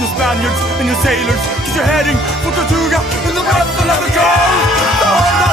Your Spaniards and your sailors, you're heading for Tortuga in the west of the coast.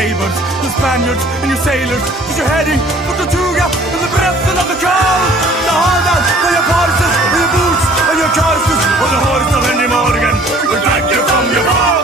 sabres, the Spaniards and your sailors, that you're heading for Tortuga and the breath of the cold. The hard for your partisans, and your boots, and your choices, or the horse of Henry Morgan will drag you from your bow.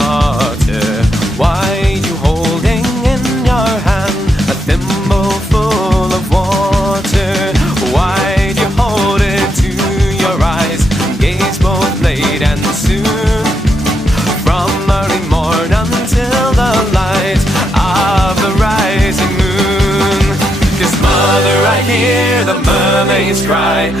cry.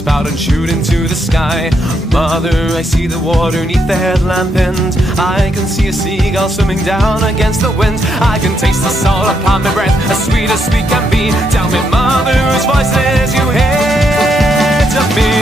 spout and shoot into the sky. Mother, I see the water neath the headlamp end. I can see a seagull swimming down against the wind. I can taste the salt upon my breath, as sweet as sweet can be. Tell me, mother, whose voice is you hear to me?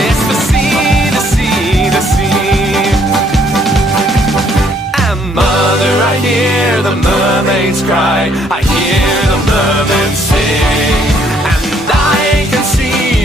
It's the sea, the sea, the sea. And mother, I hear the mermaids cry. I hear the mermaids sing, and I can see.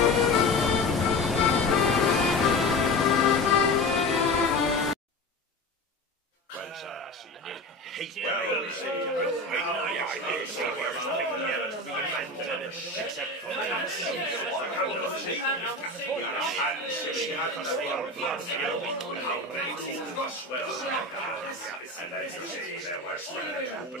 We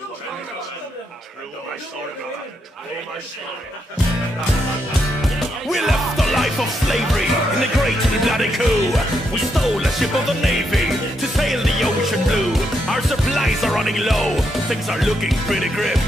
left the life of slavery in the great and bloody coup. We stole a ship of the navy to sail the ocean blue. Our supplies are running low, things are looking pretty grim.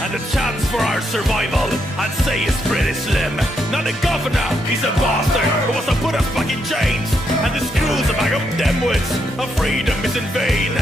And the chance for our survival, I'd say, is pretty slim. Now the governor, he's a bastard who wants to put us back in chains. And the screws are back up them wits. Our freedom is in vain.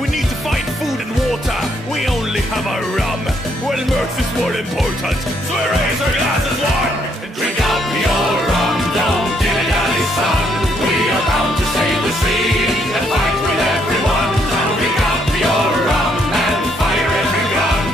We need to find food and. We only have our rum. Well, merch is more important, so we raise our glasses one. Drink up your rum, don't dilly son. We are bound to sail the sea and fight with everyone. Now drink up your rum and fire every gun.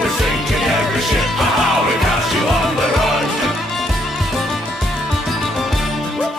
We're sinking every ship, aha, we cast you on the run.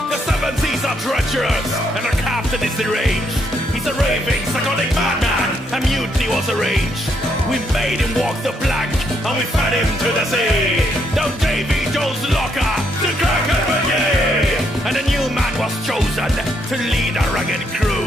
The seven seas are treacherous, and our captain is deranged. He's a raving, psychotic madman, and mutiny was arranged. We made him walk the plank, and we fed him to the sea. Down Davy Jones' locker, to Kraken Brigade. And a new man was chosen to lead our rugged crew.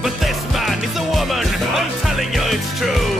But this man is a woman, I'm telling you it's true.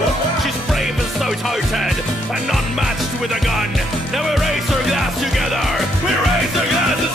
She's brave and stout-hearted, and unmatched with a gun. Now we raise our glass together, we raise our glasses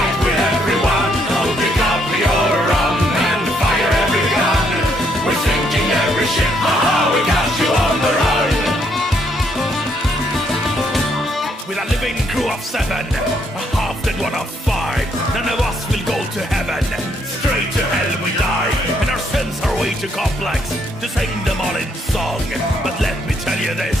seven. A half dead one of five. None of us will go to heaven. Straight to hell we die. And our sins are way too complex to sing them all in song. But let me tell you this.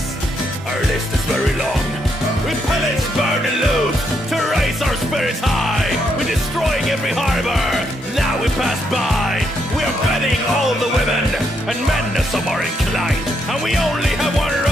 Our list is very long. We pillage, burn and loot to raise our spirits high. We're destroying every harbor. Now we pass by. We are betting all the women and men as some are inclined. And we only have one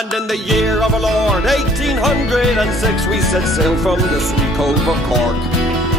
And in the year of our Lord, 1806, we set sail from the sweet cove of Cork.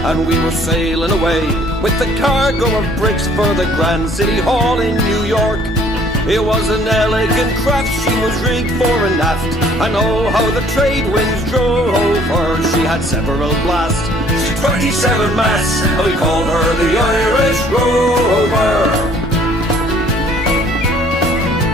And we were sailing away with the cargo of bricks for the Grand City Hall in New York. It was an elegant craft, she was rigged fore and aft. And oh, how the trade winds drove her, she had several blasts. She 27 masts, and we called her the Irish Rover.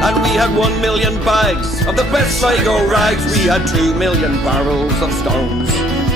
And we had one million bags of the best Sligo rags. We had two million barrels of stones.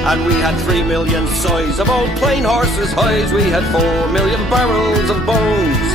And we had three million soys of old plain horses' hides. We had four million barrels of bones.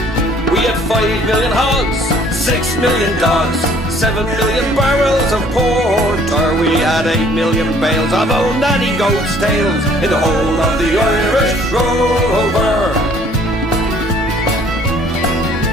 We had five million hogs, six million dogs, seven million barrels of porter. We had eight million bales of old nanny goats' tails in the whole of the Irish Rover.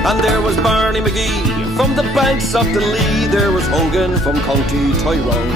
And there was Barney McGee from the banks of the Lee. There was Hogan from County Tyrone.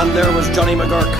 And there was Johnny McGurk,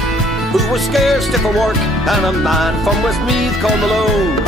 who was scarce stiff for work. And a man from Westmeath called Malone.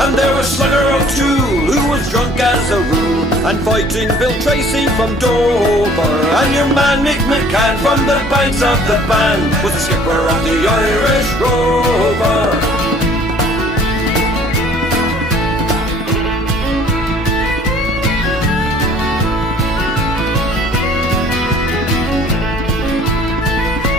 And there was Slugger O'Toole, who was drunk as a rule. And fighting Bill Tracy from Dover. And your man Mick McCann from the banks of the Bann was the skipper of the Irish Rover.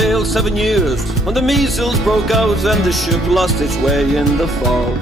Sailed seven years when the measles broke out and the ship lost its way in the fog.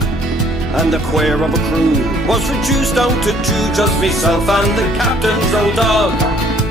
And the queer of a crew was reduced down to two, just myself and the captain's old dog.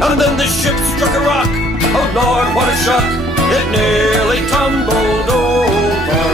And then the ship struck a rock. Oh Lord, what a shock! It nearly tumbled over.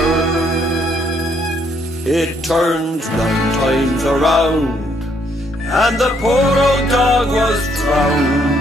It turned nine times around, and the poor old dog was drowned.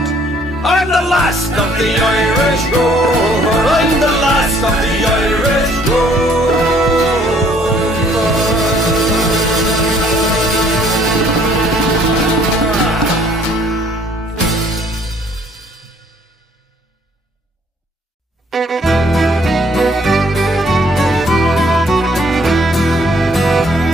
I'm the last of the Irish Rover. I'm the last of the Irish Rover.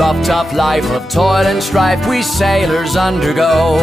Rough, tough life of toil and strife we sailors undergo.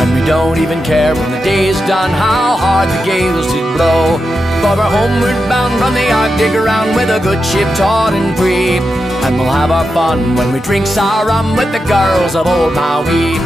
And we don't even care when the day is done how hard the gales did blow. For we're homeward bound from the Arctic around with a good ship taut and free. And we'll have our fun when we drink our rum with the girls of old Maui.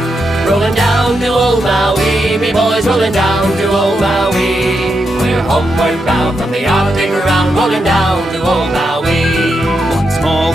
Rolling down to old Maui, me boys rolling down to old Maui. We're homeward bound from the Arctic around, rolling down to old Maui.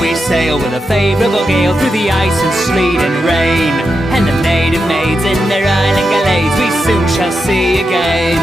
We sail with a favourable gale through the ice and sleet and rain. And the native maids in their island gallades we soon shall see again.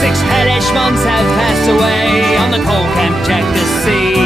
Six hellish months have passed away on the cold the Sea.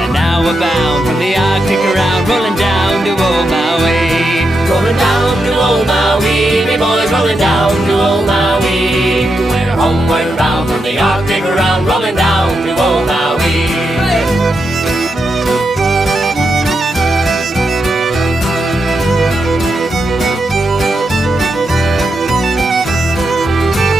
And now we're bound from the Arctic around, rolling down to old Maui. Rolling down to old Maui, me boys rolling down to old Maui. We're homeward bound from the Arctic around, rolling down to old Maui.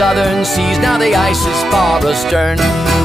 Southern seas. Now the ice is far astern,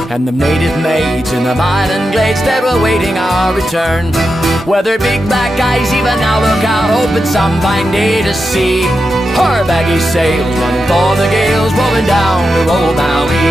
and the native maids in the island glades that were waiting our return. Whether big black eyes even now look out, hoping some fine day to see her baggy sails running for the gales, rolling down to old Maui.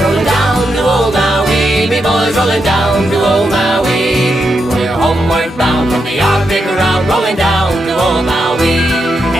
Rolling down to old Maui, me boys rolling down to old Maui. Homeward bound from the Arctic around, rolling down to old Maui.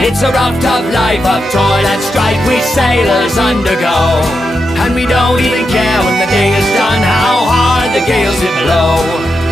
It's a rough, tough life of toil and strife we sailors undergo. And we don't even care when the day is done how hard the gales hit blow.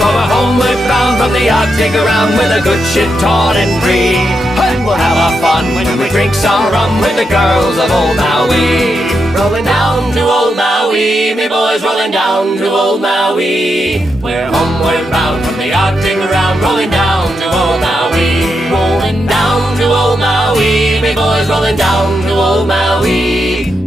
For we're homeward bound from the Arctic around with a good ship taut and free. And we'll have our fun when we drink some rum with the girls of old Maui. Rolling down to old Maui, me boys rolling down to old Maui. We're homeward bound from the Arctic around, rolling down to old Maui. Rolling down to old Maui, me boys rolling down to old Maui.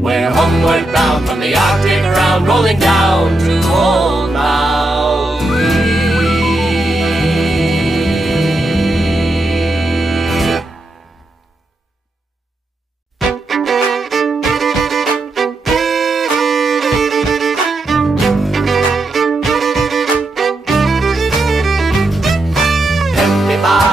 We're homeward bound from the Arctic around, rolling down to old Maui.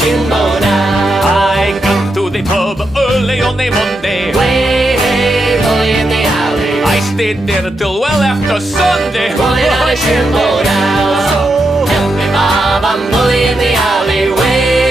Bully down a shinbo now. I come to the pub early on a Monday. Way, hey, bully in the alley. I stayed there till well after Sunday. Bully down a shinbo now. Help me, Bob, I'm bully in the alley. Way,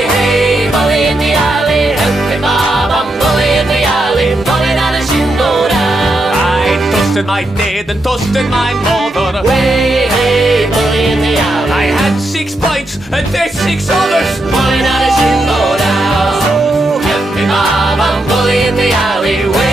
toasted my dad and toasted my mother. Way, hey, bully in the alley. I had six pints and they six others. Bully down a shinbo now. Help me, Bob, I'm bully in the alley. Way,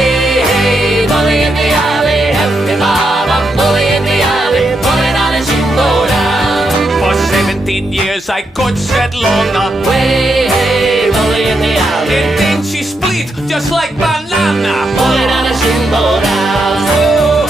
17 years I could settle on a Way, hey, bully in the alley. And then she split just like banana. Bully down a shinbo now. Help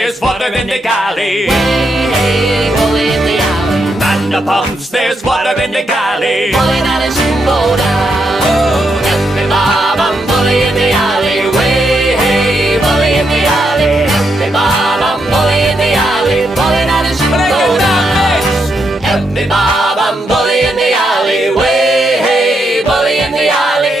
there's water in the galley. Hey, bully in the alley. Man the pumps, there's water in the galley. Bully down a shinbo down. Help me, Bob, I'm bully in the alley. Way, hey, bully in the alley. Help me, Bob, I'm bully in the alley. Bully down a shinbo down. Help me, Bob, I'm bully in the alley. Way, hey, bully in the alley.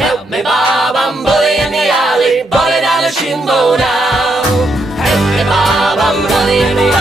Help me, Bob, I'm bully in the alley. Bully down a shinbo down. Help me,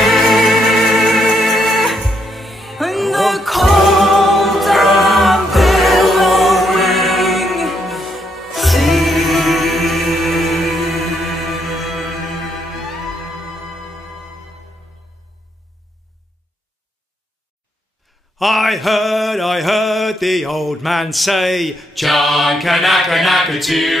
old man say, John Kanaka Naka to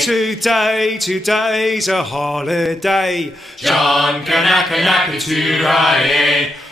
Today, today's a holiday. John Kanaka Naka to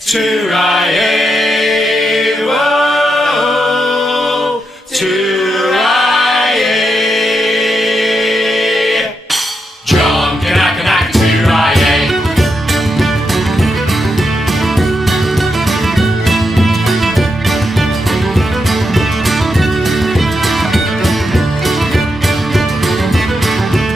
To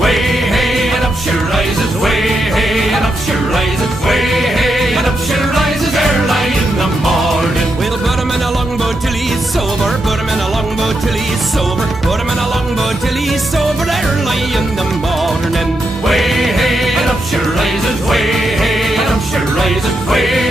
Way hey and up she rises, way hey and up she rises, way hey and up she rises early in the morning. We'll put him in a longboat till he's sober. Put him in a longboat till he's sober. Put him in a longboat till he's sober early in the morning. Way hey and up she rises, way hey and up she rises, way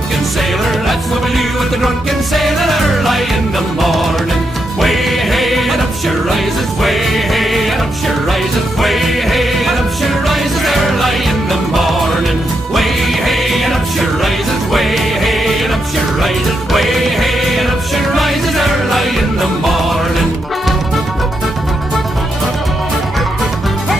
drunken sailor. That's what we do with the drunken sailor. Early in the morning. Way hey, and up she rises. Way hey, and up she rises. Way hey, and up she rises. Early in the morning. Way hey, and up she rises. Way hey, and up she rises. Way hey, and up she rises. Early in the morning.